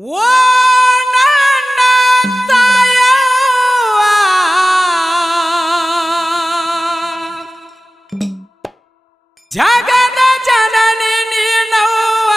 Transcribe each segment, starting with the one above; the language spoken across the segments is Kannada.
ಓ ನನ್ನ ತಾಯವ್ವ. ಜಗದ ಜನನಿ ನೀನವ್ವ.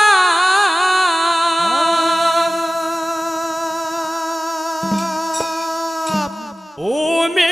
ಭೂಮಿ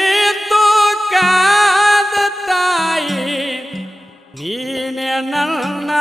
ತೂಕಾದ ತಾಯಿ ನೀನೆ ನನ್ನ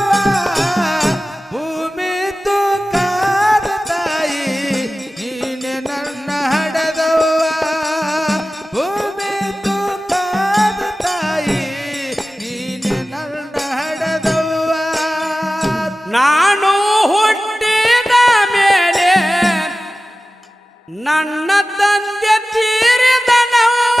ನನ್ನ ತಂದೆ ತೀರಿದನವ್ವ,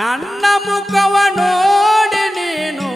ನನ್ನ ಮುಖವ ನೋಡಿ ನೀನು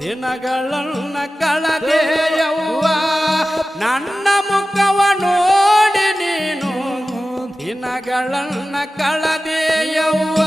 ದಿನಗಳನ್ನ ಕಳದೆಯವ್ವ. ನನ್ನ ಮುಖವ ನೋಡಿ ನೀನು ದಿನಗಳನ್ನ ಕಳದೆಯವ್ವ.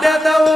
ছাড়ে দাও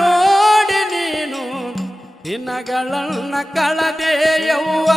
ನೋಡಿ ನೀನು ದಿನಗಳನ್ನ ಕಳದೆಯವ್ವ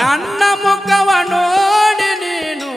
ನನ್ನ ಮುಖವ ನೋಡಿ ನೀನು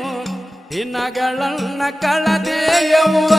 ದಿನಗಳನ್ನ ಕಳದೆಯವ್ವ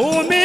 O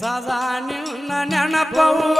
ಸದಾ ನಿನ್ನ ನೆನಪವ್ವ.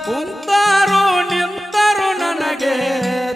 ಕುಂತರು ನಿಂತರು ನನಗೆ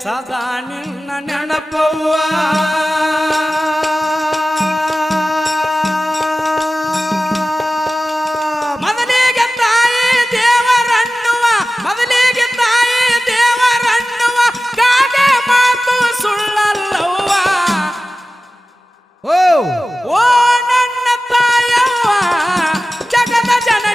ಸದಾ ನಿನ್ನ ನೆನಪವ್ವ.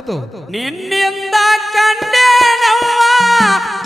ಹೌದು. ನಿನ್ನಿಂದ ಕಂಡೇನವ್ವ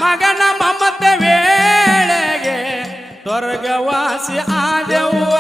ಮಗನ ಮಮತೆ ವೇಳೆಗೆ. ಸ್ವರ್ಗವಾಸಿ ಆದೆವ್ವ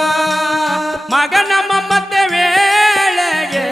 ಮಗನ ಮಮತೆ ವೇಳೆಗೆ.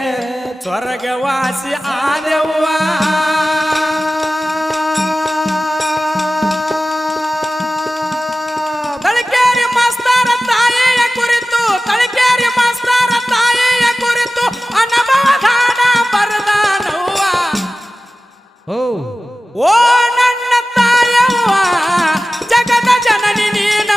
ಸ್ವರ್ಗವಾಸಿ ಆದೆವ್ವ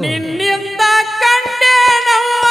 ನಿನ್ನಿಂದ ಕಂಡೇನವ್ವ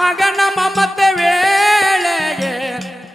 ಮಗನ ಮಮತೆ ವೇಳೆಗೆ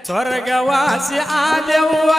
ಸ್ವರ್ಗವಾಸಿ ಆದೆವ್ವ.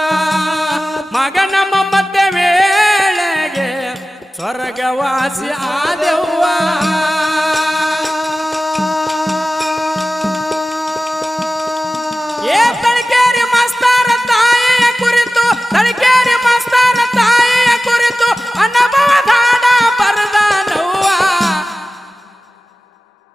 ಮಗನ ಮಮತೆ ವೇಳೆಗೆ ಸ್ವರ್ಗವಾಸಿ ಆದೆವ್ವಾ.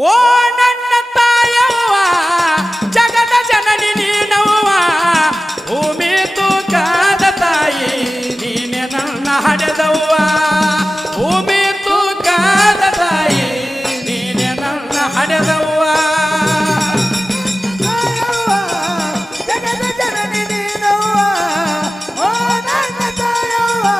ও